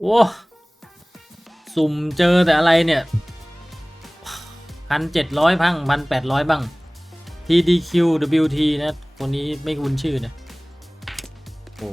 โอ้สุ่มเจอแต่อะไรเนี่ยพันเจ็ดร้อยพังพันแปดร้อยบ้าง TDQ WT นะ คนนี้ไม่คุ้นชื่อนะโอ้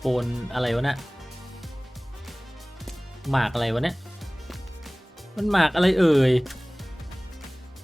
โอนอะไรวะเนะหมากอะไรวะเนี่ย มันหมากอะไรเอ่ย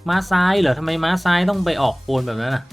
ม้าซ้ายเหรอทำไมม้าซ้ายต้องไปออกโอนแบบนั้นอะ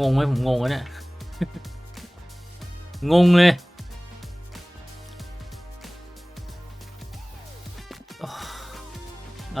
งงไหมผมงงวะเนี่ย งงเลย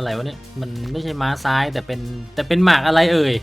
อะไรวะเนี่ย มันไม่ใช่ม้าซ้ายแต่เป็นแต่เป็นหมากอะไรเอ่ย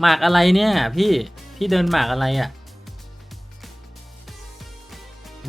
หมากอะไรเนี่ยพี่ พี่เดินหมากอะไรอะ่ะ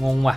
งงว่ะ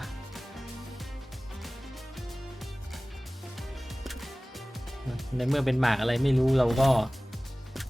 ในเมื่อเป็นหมากอะไรไม่รู้เราก็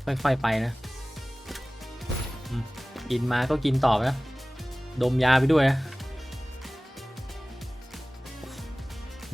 ค่อยๆไปนะกินมาก็กินต่อนะ ดมยาไปด้วยนะ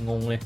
งงเลย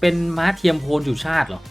เป็นม้าเทียมโพนสุชาติเหรอ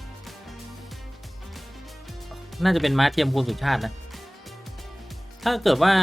น่าจะเป็นม้าเทียมโพนสุชาตินะ ถ้าเกิดว่า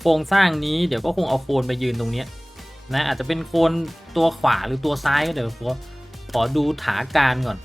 โครงสร้างนี้เดี๋ยวก็คงเอาโคนไปยืนตรงเนี้ยนะอาจจะเป็นโคนตัวขวาหรือตัวซ้ายก็เดี๋ยวขอขอดูถาการก่อน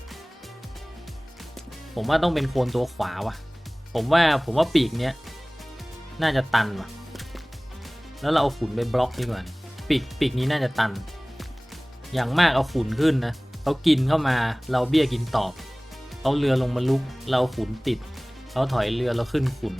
ผมว่าต้องเป็นโคนตัวขวาว่ะ ผมว่าผมว่าปีกเนี้ยน่าจะตันว่ะ แล้วเราเอาขุนไปบล็อกดีกว่า ปีกปีกนี้น่าจะตัน อย่างมากเอาขุนขึ้นนะ เขากินเข้ามาเราเบี้ยกินตอบเขาเรือลงมาลุกเราขุนติดเขาถอยเรือเราขึ้นขุน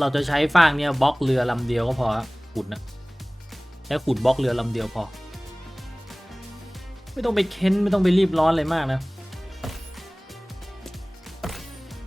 เราจะใช้ฟางเนี่ยบล็อกเรือลำเดียวก็พอขุนนะใช้ขุนบล็อกเรือลำเดียวพอ ไม่ต้องไปเค้นไม่ต้องไปรีบร้อนอะไรมากนะ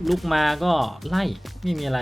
ลุกมาก็ไล่ไม่มีอะไร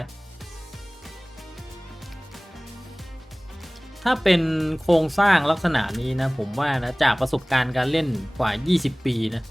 ถ้าเป็นโครงสร้างลักษณะนี้นะ ผมว่านะจากประสบการณ์การเล่นกว่า 20 ปีนะ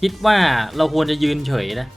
คิดว่าเราควรจะยืนเฉยนะ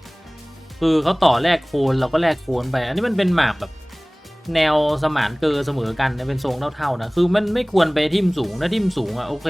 คือเขาต่อแลกโคนเราก็แลกโคนไป อันนี้มันเป็นหมากแบบแนวสมานเกอเสมอกันนะเป็นทรงเท่าๆนะ คือมันไม่ควรไปทิ่มสูงถ้าทิ่มสูงอะโอเค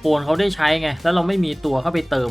โคนเขาได้ใช้ไง แล้วเราไม่มีตัวเข้าไปเติม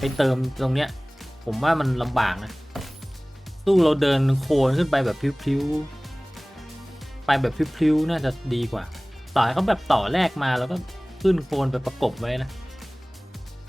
ไปเติมตรงเนี้ย ผมว่ามันลำบากนะสู้เราเดินโคนขึ้นไปแบบพลิ้วๆ ไปแบบพลิ้วๆน่าจะดีกว่า ต่อให้เขาแบบต่อแรกมาแล้วก็ขึ้นโคนไปประกบไว้นะ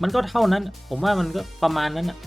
มันก็เท่านั้น ผมว่ามันก็ประมาณนั้นนะ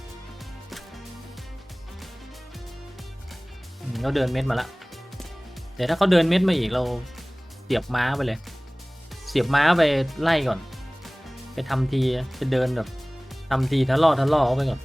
อืมเขาเดินเม็ดมาละเดี๋ยวถ้าเขาเดินเม็ดมาอีกเราเสียบม้าไปเลย เสียบม้าไปไล่ก่อน ไปทำทีไปเดินแบบทำทีทะลาะทะลาะเขาไปก่อน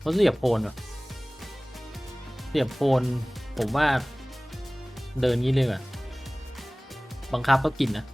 เขาเสียบโคนเหรอ เสียบโคนผมว่าเดินงี้เลยอะ บังคับก็กินนะ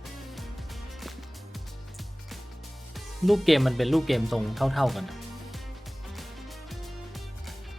รูปเกมมันเป็นรูปเกมทรงเท่า ๆกันอะ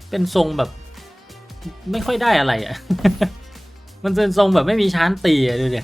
เป็นทรงแบบ ไม่ค่อยได้อะไรอะ มันเป็นทรงแบบไม่มีชานตีอะดูดิ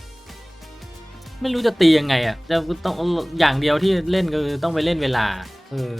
ไม่รู้จะตียังไงอะจะต้องอย่างเดียวที่เล่นก็คือต้องไปเล่นเวลาเออ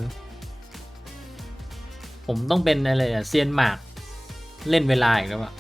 ผมต้องเป็นอะไรอะเซียนหมาก เล่นเวลาอีกแล้วอะ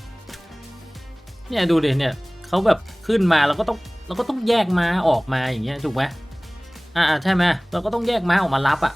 เนี่ยดูดิเนี่ยเขาแบบขึ้นมาเราก็ต้องเราก็ต้องแยกม้าออกมาอย่างเงี้ยถูกไหมอ่าใช่ไหมเราก็ต้องแยกม้าออกมารับอะ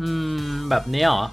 อืม แบบนี้เหรอ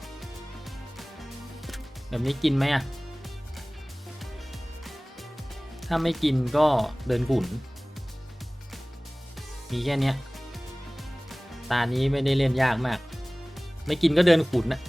แบบนี้กินไหมอะถ้าไม่กินก็เดินขุน มีแค่เนี้ย ตานี้ไม่ได้เล่นยากมาก ไม่กินก็เดินขุนนะ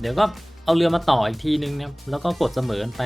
เดี๋ยวก็เอาเรือมาต่ออีกทีนึงนะแล้วก็กดเสมอไป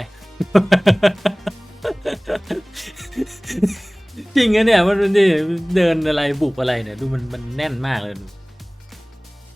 จริงอะเนี่ยมันนี่เดินอะไรบุกอะไรเนี่ยดูมันมันแน่นมากเลย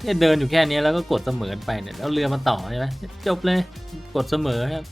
เนี่ยเดินอยู่แค่นี้แล้วก็กดเสมอไปเนี่ยแล้วเรือมาต่อใช่ไหมจบเลยกดเสมอครับ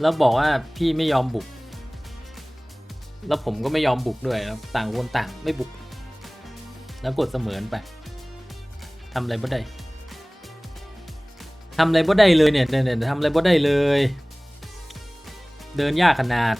แล้วบอกว่าพี่ไม่ยอมบุก แล้วผมก็ไม่ยอมบุกด้วยแล้วต่างคนต่างไม่บุก แล้วกดเสมอนไปทำอะไรบ่ได้ทำอะไรบ่ได้เลยเนี่ยเนี่ยเนี่ยทำอะไรบ่ได้เลย เดินยากขนาด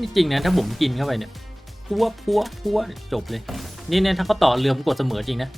นี่จริงนะถ้าผมกินเข้าไปเนี่ยพัวพัวพัวจบเลย นี่เนี่ยถ้าเขาต่อเรือผมกดเสมอจริงนะ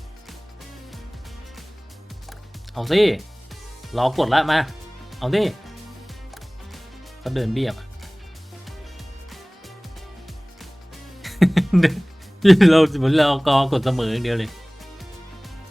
เอาสิรอกดละมา เอาสิเขาเดินเบียบเราเหมือนเรากอกดเสมออย่างเดียวเลย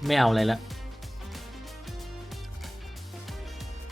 ไม่เอาอะไรละ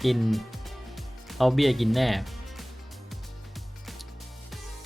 กินเอาเบี้ยกินแน่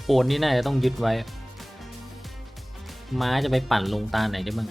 โอนนี่น่าจะต้องยึดไว้ ม้าจะไปปั่นลงตาไหนได้บ้าง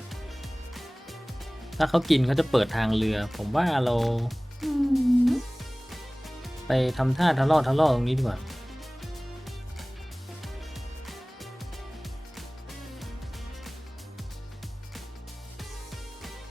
ถ้าเขากินเขาจะเปิดทางเรือ ผมว่าเราไปทำท่าทะเลาะทะเลาะตรงนี้ดีกว่า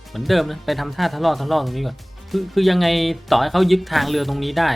เหมือนเดิมนะไปทำท่าทะเลาะทะเลาะตรงนี้ก่อนคือคือยังไงต่อให้เขายึดทางเรือตรงนี้ได้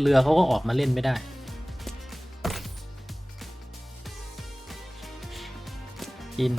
เรือเขาก็ออกมาเล่นไม่ได้กิน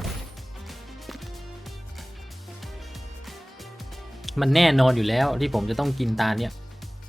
มันแน่นอนอยู่แล้วที่ผมจะต้องกินตาเนี่ย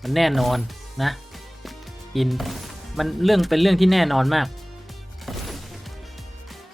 มันแน่นอนนะ กิน มันเรื่องเป็นเรื่องที่แน่นอนมาก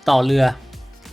ต่อเรือ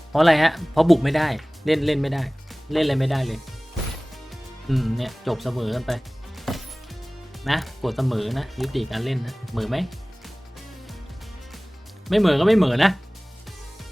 เพราะอะไรฮะ เพราะบุกไม่ได้ เล่นเล่นไม่ได้ เล่นอะไรไม่ได้เลย อืมเนี่ยจบเสมอกันไป นะกดเสมอนะยุติการเล่นนะเหมือไหม ไม่เหมือก็ไม่เหมือนะ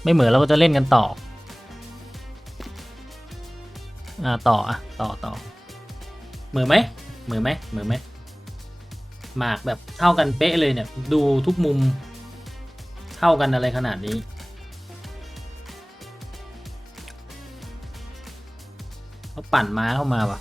ไม่เหมือเราก็จะเล่นกันต่อ อ่าต่ออะต่อต่อเหมือไหมเหมือไหมเหมือไหมหมากแบบเท่ากันเป๊ะเลยเนี่ย ดูทุกมุมเท่ากันอะไรขนาดนี้ เขาปั่นม้าเข้ามาว่ะ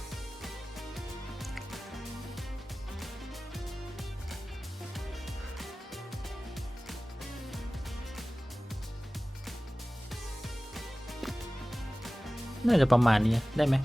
น่าจะประมาณนี้ได้ไหม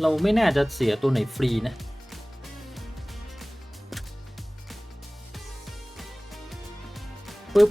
เราไม่น่าจะเสียตัวไหนฟรีนะ ปึ๊บ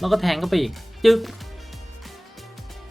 แล้วก็แทงเข้าไปอีก จึ๊ก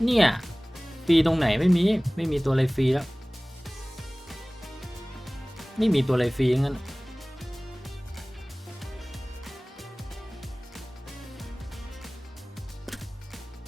เนี่ย ฟรีตรงไหนไม่มี ไม่มีตัวอะไรฟรีแล้ว ไม่มีตัวอะไรฟรีงั้น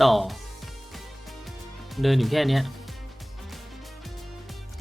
ต่อ เดินอยู่แค่เนี้ย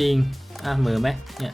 จริง อะเหมือไหมเนี่ย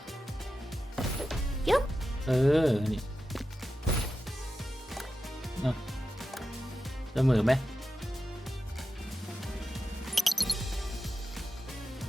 ยุบเออเนี่ยอะจะเหมือไหม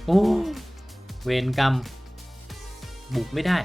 โอ้ เวรกรรม บุกไม่ได้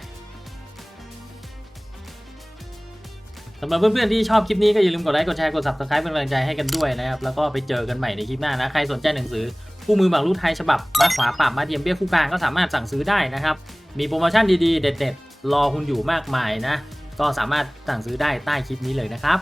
สำหรับเพื่อนๆที่ชอบคลิปนี้ก็อย่าลืมกดไลค์ กดแชร์ กด subscribe เป็นกำลังใจให้กันด้วยนะครับ แล้วก็ไปเจอกันใหม่ในคลิปหน้านะ ใครสนใจหนังสือ คู่มือหมากรุกไทยฉบับมาขวาปราบมาเทียมเบี้ยคู่กลางก็สามารถสั่งซื้อได้นะครับ มีโปรโมชั่นดีๆ เด็ด ๆ รอคุณอยู่มากมายนะ ก็สามารถสั่งซื้อได้ใต้คลิปนี้เลยนะครับ